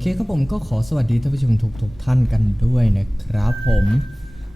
เคครับผมก็ขอสวัสดีท่านผู้ชมทุกทุกๆท่านกันด้วยนะครับผม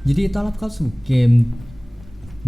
ยินดีต้อนรับเข้าสู่เกม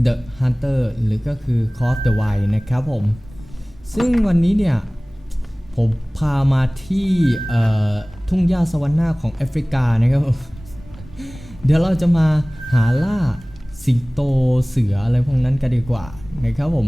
The Hunter หรือก็คือ Call of the Wild นะครับผม ซึ่งวันนี้เนี่ย ผมพามาที่ทุ่งหญ้าสวรรค์นาของแอฟริกานะครับผมเดี๋ยวเราจะมาหาล่าสิงโตเสืออะไรพวกนั้นกันดีกว่านะครับผม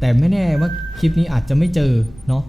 แต่ไม่แน่ว่าคลิปนี้อาจจะไม่เจอเนาะ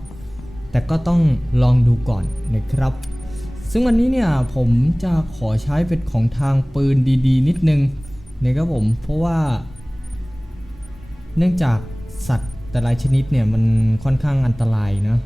แต่ก็ต้องลองดูก่อนนะครับ ซึ่งวันนี้เนี่ยผมจะขอใช้เป็นของทางปืนดีๆ นิดนึงนะครับผมเพราะว่า เนื่องจากสัตว์แต่ละชนิดเนี่ยมันค่อนข้างอันตรายนะ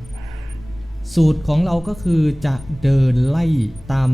สูตรของเราก็คือจะเดินไล่ตาม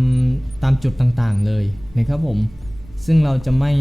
ตามจุดต่างๆเลยนะครับผม ซึ่งเราจะไม่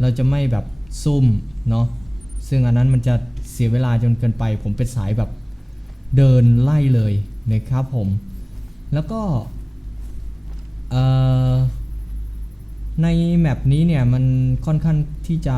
เราจะไม่แบบซุ่มเนาะซึ่งอันนั้นมันจะเสียเวลาจนเกินไป ผมเป็นสายแบบ เดินไล่เลยนะครับผม แล้วก็ในแมปนี้เนี่ยมันค่อนข้างที่จะ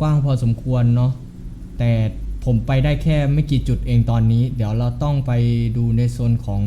กว้างพอสมควรเนาะแต่ผมไปได้แค่ไม่กี่จุดเองตอนนี้ เดี๋ยวเราต้องไปดูในโซนของ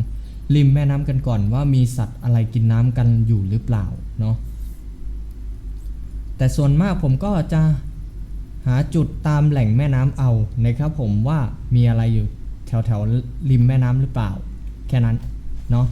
ริมแม่น้ำกันก่อนว่ามีสัตว์อะไรกินน้ำกันอยู่หรือเปล่าเนาะแต่ส่วนมากผมก็จะหาจุดตามแหล่งแม่น้ำเอานะครับผมว่ามีอะไรอยู่ แถวแถวริมแม่น้ำหรือเปล่า แค่นั้นเนาะ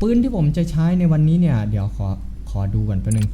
ปืนที่ผมจะใช้ในวันนี้เนี่ย เดี๋ยวขอขอดูก่อนแป๊บนึง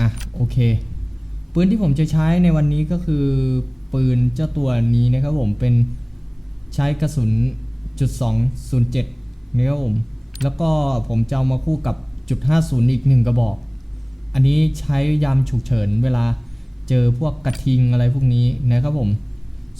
อะโอเค ปืนที่ผมจะใช้ในวันนี้ก็คือปืนเจ้าตัวนี้นะครับผมเป็นใช้กระสุนจุด207นะครับผมแล้วก็ผมจะเอามาคู่กับจุด50 อีกหนึ่งกระบอก อันนี้ใช้ยามฉุกเฉินเวลาเจอพวกกระทิงอะไรพวกนี้นะครับผม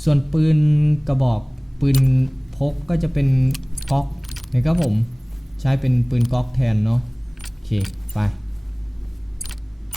ส่วนปืนกระบอก ปืนพกก็จะเป็นก๊อกนะครับผม ใช้เป็นปืนก๊อกแทนเนาะโอเคไป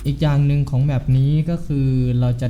อีกอย่างหนึ่งของแบบนี้ก็คือเราจะ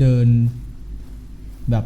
เดินแบบ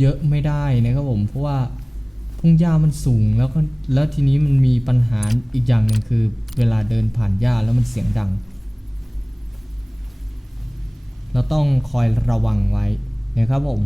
เยอะไม่ได้นะครับผม เพราะว่าพุ่งหญ้ามันสูงแล้วก็แล้วทีนี้มันมีปัญหาอีกอย่างหนึ่งคือ เวลาเดินผ่านหญ้าแล้วมันเสียงดัง เราต้องคอยระวังไว้นะครับผม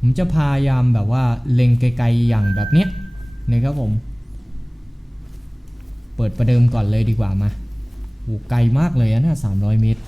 ผมจะพยายามแบบว่าเล็งไกลๆอย่างแบบเนี้ยนะครับผม เปิดประเดิมก่อนเลยดีกว่ามาโอ้ไกลมากเลยนะสามร้อยเมตร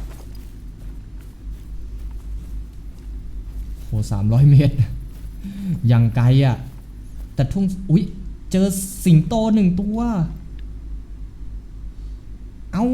โหสามร้อยเมตรยังไกลอะแต่ทุ่ง อุ๊ย เจอสิงโตหนึ่งตัว เอ้า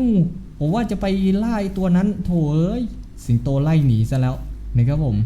ผมว่าจะไปไล่ตัวนั้น โถเอ้ย สิงโตไล่หนีซะแล้วนะครับผม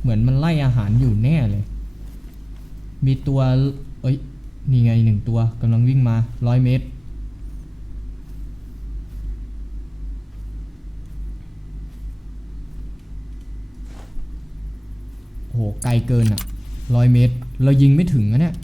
เหมือนมันไล่อาหารอยู่แน่เลย มีตัว เอ้ย นี่ไงหนึ่งตัวกำลังวิ่งมาร้อยเมตร โอ้โห ไกลเกินอะร้อยเมตร เรายิงไม่ถึงนะเนี่ย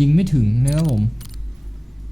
ยิงไม่ถึงนะครับผม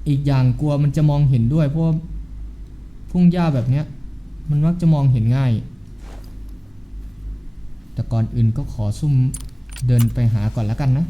อีกอย่างกลัวมันจะมองเห็นด้วยเพราะว่าพุ่งหญ้าแบบเนี้ย มันมักจะมองเห็นง่าย แต่ก่อนอื่นก็ขอซุ่มเดินไปหาก่อนแล้วกันนะ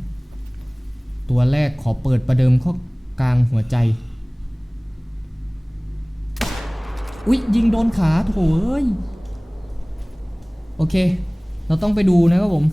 ตัวแรกขอเปิดประเดิมข้อกลางหัวใจ อุ๊ย ยิงโดนขาโถเอ้ย โอเค เราต้องไปดูนะครับผม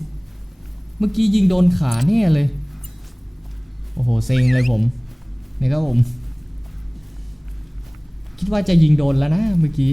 เมื่อกี้ยิงโดนขาแน่เลย โอ้โห เซ็งเลยผมนะครับผม คิดว่าจะยิงโดนแล้วนะเมื่อกี้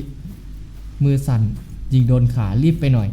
มือสั่นยิงโดนขารีบไปหน่อย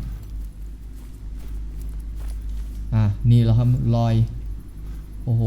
อะนี่เราครับรอย โอ้โห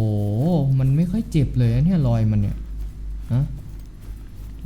มันไม่ค่อยเจ็บเลยนะเนี่ยรอยมันเนี่ยฮะ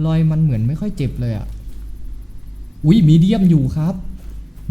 รอยมันเหมือนไม่ค่อยเจ็บเลยอะ่ะอุ้ยมีเดียมอยู่ครับ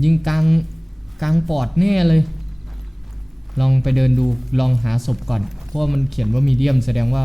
ยิงกลางกลางปอดแน่เลย ลองไปเดินดูลองหาศพก่อน เพราะว่ามันเขียนว่ามีเดียมแสดงว่า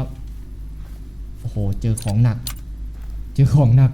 โอ้โห เจอของหนัก เจอของหนัก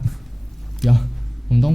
เดี๋ยว ผมต้อ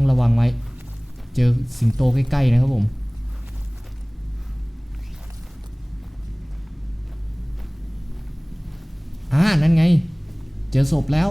งระวังไว้ เจอ สิงโตใกล้ๆนะครับผม อ่า นั่นไง เจอศพแล้ว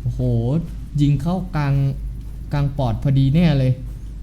โอ้โห ยิงเข้ากลางกลางปอดพอดีแน่เลย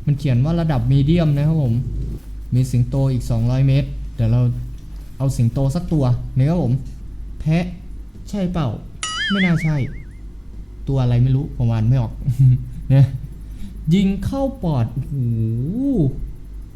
มันเขียนว่าระดับมีเดียมนะครับผม มีสิงโตอีก 200 เมตร เดี๋ยวเราเอาสิงโตสักตัวนะครับผม แพะ ใช่เปล่า ไม่น่าใช่ ตัวอะไรไม่รู้ผมอ่านไม่ออก เนี่ย ยิงเข้าปอดโอ้โห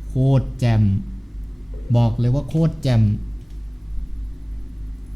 โคตรแจม บอกเลยว่าโคตรแจม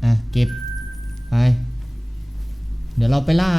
อะ เก็บ ไป เดี๋ยวเราไปล่า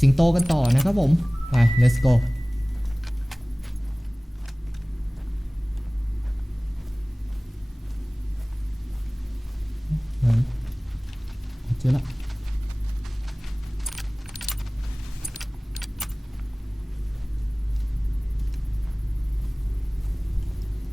สิงโตกันต่อนะครับผม ไป let's go ไหนเจอละ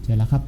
เจอแล้วครับ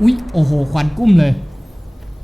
อุ๊ย โอ้โห ควันกุ้มเลย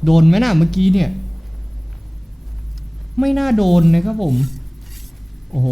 โดนไหมน่ะเมื่อกี้เนี่ย ไม่น่าโดนนะครับผม โอ้โห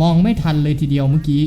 มองไม่ทันเลยทีเดียวเมื่อกี้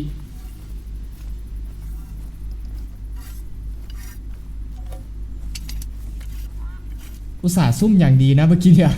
อุตส่าห์ซุ่มอย่างดีนะเมื่อกี้เนี่ย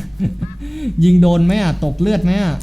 ยิงโดนไหมอะ ตกเลือดไหมอะ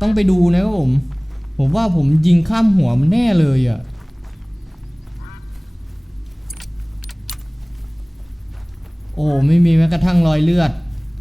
ต้องไปดูนะครับผม ผมว่าผมยิงข้ามหัวมันแน่เลยอะโอ้ไม่มีแม้กระทั่งรอยเลือด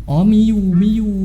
อ๋อมีอยู่มีอยู่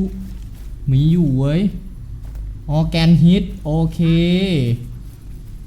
มีอยู่เว้ยออแกนฮิตโอเค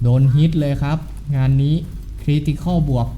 โดนฮิตเลยครับ งานนี้คริติคอลบวก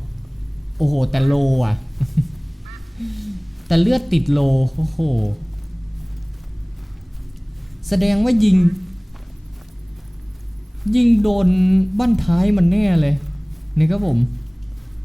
โอ้โห แต่โลอะ แต่เลือดติดโล โอ้โห แสดงว่ายิง ยิงโดนบั้นท้ายมันแน่เลยนี่ครับผม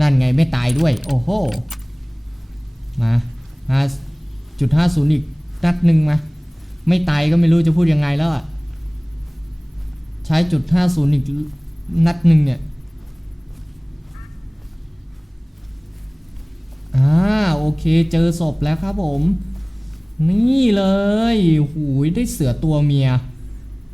นั่นไงไม่ตายด้วย โอ้โห มาห้าจุดห้าศูนย์อีกนัดหนึ่งมา ไม่ตายก็ไม่รู้จะพูดยังไงแล้วอะ ใช้จุดห้าศูนย์อีกนัดหนึ่งเนี่ยอ่าโอเคเจอศพแล้วครับผม นี่เลยหูยได้เสือตัวเมีย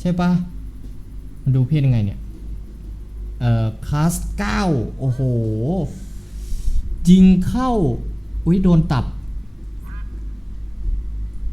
ใช่ปะ มาดูเพศยังไงเนี่ย เอ่อคลาสเก้าโอ้โหยิงเข้า อุ้ยโดนตับ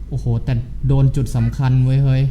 โอ้โห แต่โดนจุดสำคัญไว้ยเฮ้ย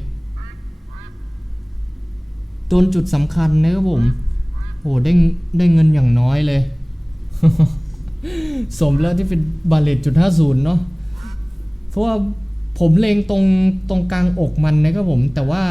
โดนจุดสำคัญนะครับผม โอ้ได้ได้เงินอย่างน้อยเลย สมแล้วที่เป็นบาเลตจุดห้าศูนย์เนาะ เพราะว่าผมเลงตรงตรงกลางอกมันนะครับผม แต่ว่า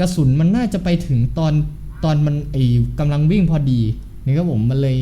กระสุนมันน่าจะไปถึงตอนตอนมันไอ้กำลังวิ่งพอดีนะครับผมมันเลย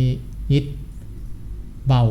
ฮิตเบา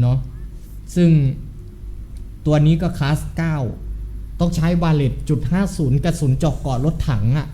เนาะซึ่งตัวนี้ก็คลาส9ต้องใช้บาเลตจุด50 กระสุนเจาะเกาะรถถังอะ่ะ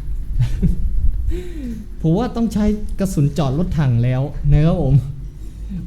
ผมว่าต้องใช้กระสุนเจาะรถถังแล้วนะครับผม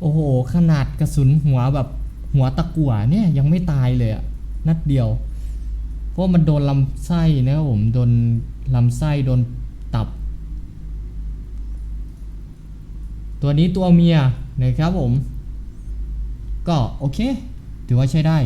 โอ้โห ขนาดกระสุนหัวแบบหัวตะกั่วเนี่ยยังไม่ตายเลยอะนัดเดียว เพราะมันโดนลำไส้นะครับผม โดน ลำไส้โดนตับ ตัวนี้ตัวเมียนะครับผม ก็โอเค ถือว่าใช้ได้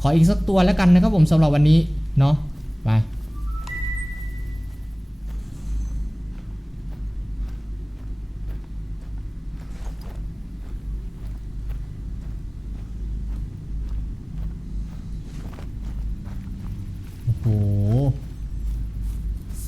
ขออีกสักตัวแล้วกันนะครับผมสำหรับวันนี้ เนาะไป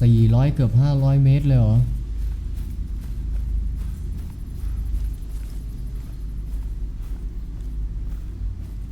สี่ร้อยเกือบห้าร้อยเมตรเลยเหรอ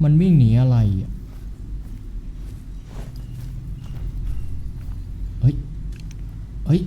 มันวิ่งหนีอะไรอะเฮ้ย เฮ้ย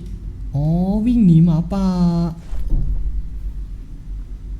อ๋อ วิ่งหนีหมาป่า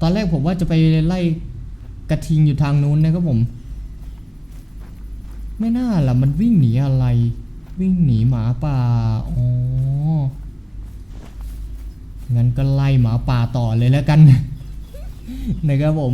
ตอนแรกผมว่าจะไปไล่กระทิงอยู่ทางนู้นนะครับผม ไม่น่าล่ะ มันวิ่งหนีอะไร วิ่งหนีหมาป่า อ๋อ งั้นก็ไล่หมาป่าต่อเลยแล้วกันนะครับผม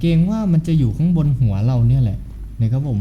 เกรงว่ามันจะอยู่ข้างบนหัวเราเนี่ยแหละนะครับผม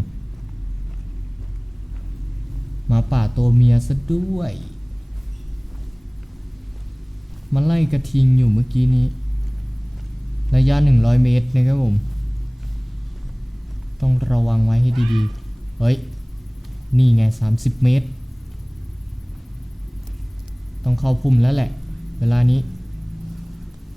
หมาป่าตัวเมียซะด้วยมันไล่กระทิงอยู่เมื่อกี้นี้ ระยะ 100 เมตรนะครับผม ต้องระวังไว้ให้ดีๆ เฮ้ย นี่ไง 30 เมตร ต้องเข้าพุ่มแล้วแหละ เวลานี้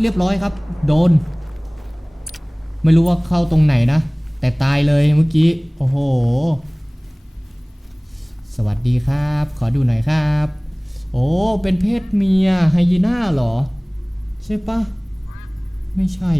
เรียบร้อยครับ โดน ไม่รู้ว่าเข้าตรงไหนนะ แต่ตายเลยเมื่อกี้ โอ้โห สวัสดีครับ ขอดูหน่อยครับ โอ้ เป็นเพศเมียไฮยีน่าเหรอ ใช่ปะไม่ใช่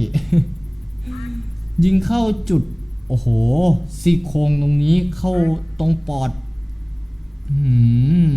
ยิงเข้าจุด โอ้โหซี่โครงตรงนี้เข้าตรงปอด อืม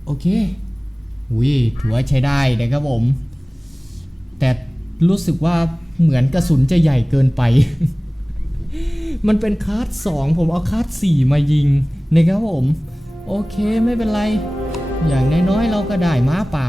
โอ เควิถือว่าใช้ได้นะครับผม แต่รู้สึกว่าเหมือนกระสุนจะใหญ่เกินไป มันเป็นคาร์ดสองผมเอาคาร์ดสี่มายิงนะครับผม โอเคไม่เป็นไร อย่างน้อยๆเราก็ได้ม้าป่า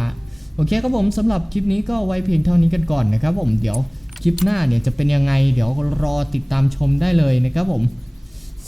โอเคครับผมสำหรับคลิปนี้ก็ไว้เพียงเท่านี้กันก่อนนะครับผมเดี๋ยวคลิปหน้าเนี่ยจะเป็นยังไง เดี๋ยวรอติดตามชมได้เลยนะครับผม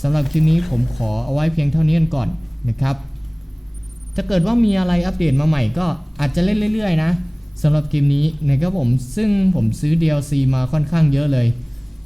สำหรับคลิปนี้ผมขอเอาไว้เพียงเท่านี้กันก่อนนะครับ ถ้าเกิดว่ามีอะไรอัปเดตมาใหม่ก็อาจจะเล่นเรื่อยๆนะสำหรับเกมนี้นะครับผมซึ่งผมซื้อ DLC มาค่อนข้างเยอะเลย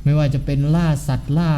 ไม่ว่าจะเป็นล่าสัตว์ล่า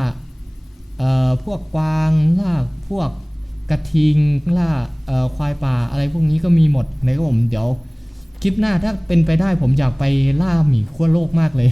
เอ่อพวกกวางล่าพวกกระทิงล่าเอ่อควายป่าอะไรพวกนี้ก็มีหมดนะครับผมเดี๋ยวคลิปหน้าถ้าเป็นไปได้ผมอยากไปล่าหมีขั้วโลกมากเลย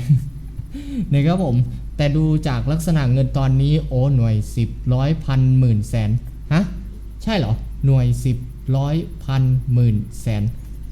นะครับผม แต่ดูจากลักษณะเงินตอนนี้โอ้หน่วย 10ร้อยพันหมื่นแสนฮะ ใช่เหรอ หน่วย 10 ร้อยพันหมื่นแสน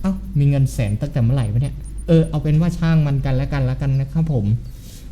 เอ้า มีเงินแสนตั้งแต่เมื่อไหร่วะเนี่ย เออ เอาเป็นว่าช่างมันกันแล้วกันแล้วกันนะครับผม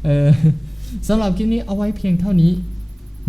เออสำหรับคลิปนี้เอาไว้เพียงเท่านี้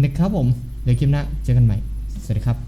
นะครับผม เดี๋ยวคลิปหน้าเจอกันใหม่ สวัสดีครับ